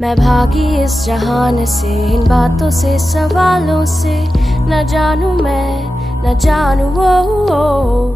मैं भागी इस जहान से इन बातों से सवालों से। न जानू मैं न जानू वो, वो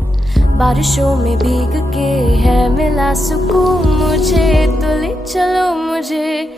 बारिशों में भीग के है मिला सुकून मुझे तो ले चलो मुझे।